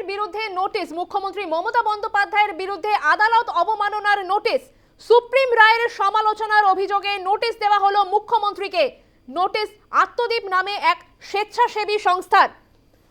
মুখ্যমন্ত্রীর বিরুদ্ধে নোটিশ, মুখ্যমন্ত্রী মমতা বন্দ্যোপাধ্যায়ের বিরুদ্ধে আদালত অবমাননার নোটিশ। সুপ্রিম রায়ের সমালোচনার অভিযোগে নোটিশ দেওয়া হলো মুখ্যমন্ত্রীকে। নোটিশ আত্মদীপ নামে এক স্বেচ্ছাসেবী সংস্থার।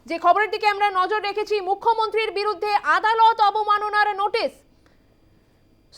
যে খবরের দিকে আমরা নজর রেখেছি, মুখ্যমন্ত্রীর বিরুদ্ধে আদালত অবমাননার নোটিশ।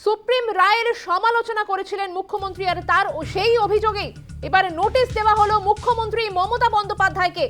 সুপ্রিম রায়ের সমালোচনা করেছিলেন মুখ্যমন্ত্রী আর তার সেই অভিযোগেই এবার নোটিশ দেওয়া হলো মুখ্যমন্ত্রী মমতা বন্দ্যোপাধ্যায়কে।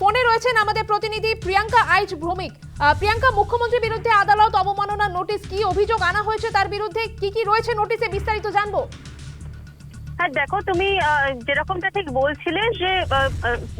ফোনে রয়েছেন আমাদের প্রতিনিধি প্রিয়াঙ্কা আইচ ভৌমিক। প্রিয়াঙ্কা, মুখ্যমন্ত্রীর বিরুদ্ধে আদালত অবমাননার নোটিশ কি? অভিযোগ আনা হয়েছে তার বিরুদ্ধে। কি কি রয়েছে নোটিশে বিস্তারিত জানব। হ্যাঁ দেখো, তুমি যেরকমটা ঠিক বলছিলে যে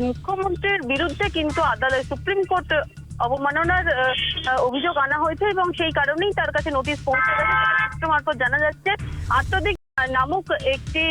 মুখ্যমন্ত্রীর বিরুদ্ধে কিন্তু আদালত সুপ্রিম কোর্ট অবমাননার অভিযোগ আনা হয়েছে এবং সেই কারণেই তার কাছে নোটিশ পৌঁছে গেছে। মারফত জানা যাচ্ছে আত্মদিক নামক একটি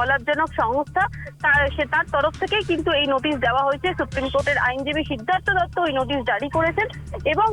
অলাভজনক সংস্থা তার সে তার তরফ থেকেই কিন্তু এই নোটিশ দেওয়া হয়েছে। সুপ্রিম কোর্টের আইনজীবী সিদ্ধার্থ দত্ত ওই নোটিশ জারি করেছেন এবং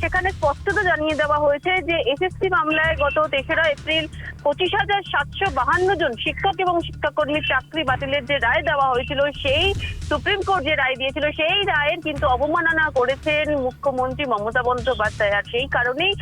সেখানে স্পষ্টত জানিয়ে দেওয়া হয়েছে যে এসএসসি মামলায় গত তেসরা এপ্রিল পঁচিশ হাজার সাতশো বাহান্ন জন শিক্ষক এবং শিক্ষাকর্মীর চাকরি বাতিলের যে রায় দেওয়া হয়েছিল, সেই সুপ্রিম কোর্ট যে রায় দিয়েছিল, সেই রায়ের কিন্তু অবমাননা করেছেন মুখ্যমন্ত্রী মমতা বন্দ্যোপাধ্যায়। আর সেই কারণেই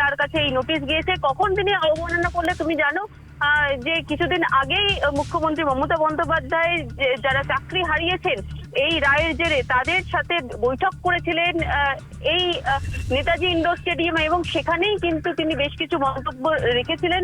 তার কাছে এই নোটিশ গিয়েছে। কখন তিনি অবমাননা করলে তুমি জানো? যে কিছুদিন আগেই মুখ্যমন্ত্রী মমতা বন্দ্যোপাধ্যায় যারা চাকরি হারিয়েছেন, এই রায়ের জেরে তাদের সাথে বৈঠক করেছিলেন এই নেতাজি ইন্ডোর স্টেডিয়ামে। এবং সেখানেই কিন্তু তিনি বেশ কিছু মন্তব্য রেখেছিলেন।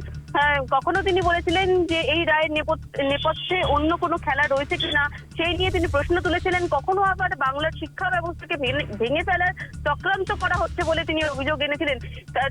কখনো তিনি বলেছিলেন যে এই রায়ের নেপথ্যে অন্য কোনো খেলা রয়েছে কিনা, সেই নিয়ে তিনি প্রশ্ন তুলেছিলেন, কখনো আবার বাংলার শিক্ষা ব্যবস্থাকে ভেঙে- ফেলার চক্রান্ত করা হচ্ছে বলে তিনি অভিযোগ এনেছিলেন।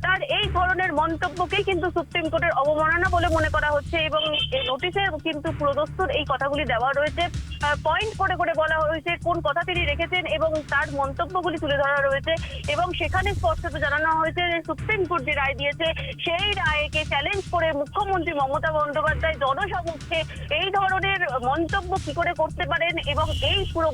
তার এই ধরনের মন্তব্যকেই কিন্তু সুপ্রিম কোর্টের অবমাননা বলে মনে করা হচ্ছে এবং নোটিশে কিন্তু পুরোদস্তুর এই কথাগুলি দেওয়া রয়েছে। পয়েন্ট করে করে বলা হয়েছে কোন কথা তিনি রেখেছেন এবং তার মন্তব্যগুলি তুলে ধরা রয়েছে এবং সেখানে স্পষ্টত জানানো হয়েছে যে সুপ্রিম কোর্ট যে রায় দিয়েছে, সেই রায়কে চ্যালেঞ্জ করে মুখ্যমন্ত্রী মমতা বন্দ্যোপাধ্যায় জনসমক্ষে এই ধরনের মন্তব্য কি করে করতে পারেন? এবং এই পুরো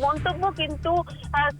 মন্তব্য কিন্তু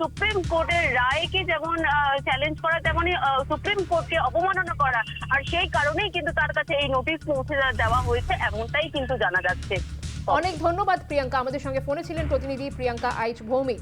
সুপ্রিম কোর্টের রায়কে যেমন চ্যালেঞ্জ করা তেমনই সুপ্রিম কোর্টকে অবমাননা করা। আর সেই কারণেই কিন্তু তার কাছে এই নোটিশ পৌঁছে দেওয়া হয়েছে এমনটাই কিন্তু জানা যাচ্ছে। অনেক ধন্যবাদ প্রিয়াঙ্কা। আমাদের সঙ্গে ফোনে ছিলেন প্রতিনিধি প্রিয়াঙ্কা আইচ ভৌমিক।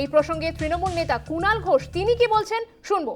এই প্রসঙ্গে তৃণমূল নেতা কুনাল ঘোষ তিনি কি বলছেন? শুনব।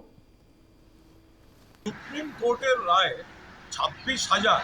সুপ্রিম কোর্টের রায়ে ছাব্বিশ হাজার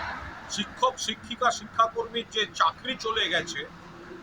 শিক্ষক, শিক্ষিকা, শিক্ষাকর্মীর যে চাকরি চলে গেছে,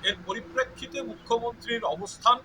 এর পরিপ্রেক্ষিতে মুখ্যমন্ত্রীর অবস্থান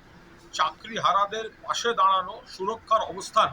চাকরি হারাদের পাশে দাঁড়ানো, সুরক্ষার অবস্থান।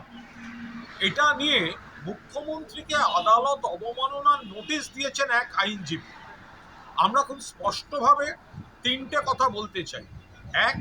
এটা নিয়ে মুখ্যমন্ত্রীকে আদালত অবমাননার নোটিশ দিয়েছেন এক আইনজীবী। আমরা খুব স্পষ্টভাবে তিনটে কথা বলতে চাই। এক,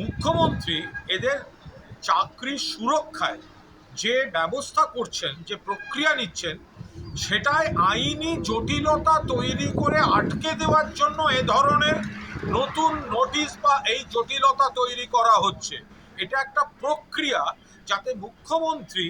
মুখ্যমন্ত্রী এদের চাকরি সুরক্ষায় যে ব্যবস্থা করছেন, যে প্রক্রিয়া নিচ্ছেন সেটাই আইনি জটিলতা তৈরি করে আটকে দেওয়ার জন্য এ ধরনের নতুন নোটিশ বা এই জটিলতা তৈরি করা হচ্ছে। এটা একটা প্রক্রিয়া যাতে মুখ্যমন্ত্রী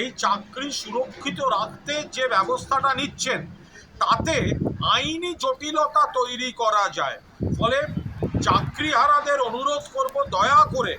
এই চাকরি সুরক্ষিত রাখতে যে ব্যবস্থাটা নিচ্ছেন, তাতে আইনি জটিলতা তৈরি করা যায়। ফলে চাকরিহারাদের অনুরোধ করব দয়া করে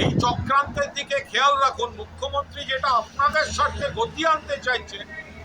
এই চক্রান্তের দিকে খেয়াল রাখুন। মুখ্যমন্ত্রী যেটা আপনাদের স্বার্থে গতি আনতে চাইছে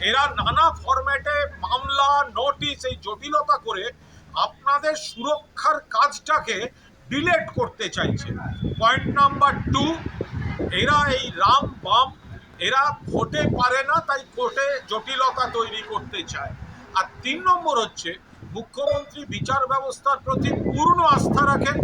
এরা নানা ফরম্যাটে মামলা নোটিশ এই জটিলতা করে আপনাদের সুরক্ষার কাজটাকে ডিলেট করতে চাইছে। পয়েন্ট নাম্বার টু এরা এই রাম বাম, এরা ভোটে পারে না, তাই কোর্টে জটিলতা তৈরি করতে চায়। আর তিন নম্বর হচ্ছে, মুখ্যমন্ত্রী বিচার ব্যবস্থার প্রতি পূর্ণ আস্থা রাখেন,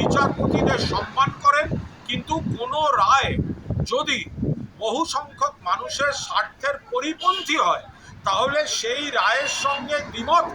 বিচারপতিদের সম্মান করেন, কিন্তু কোনো রায় যদি বহু সংখ্যক মানুষের স্বার্থের পরিপন্থী হয় তাহলে সেই রায়ের সঙ্গে দ্বিমত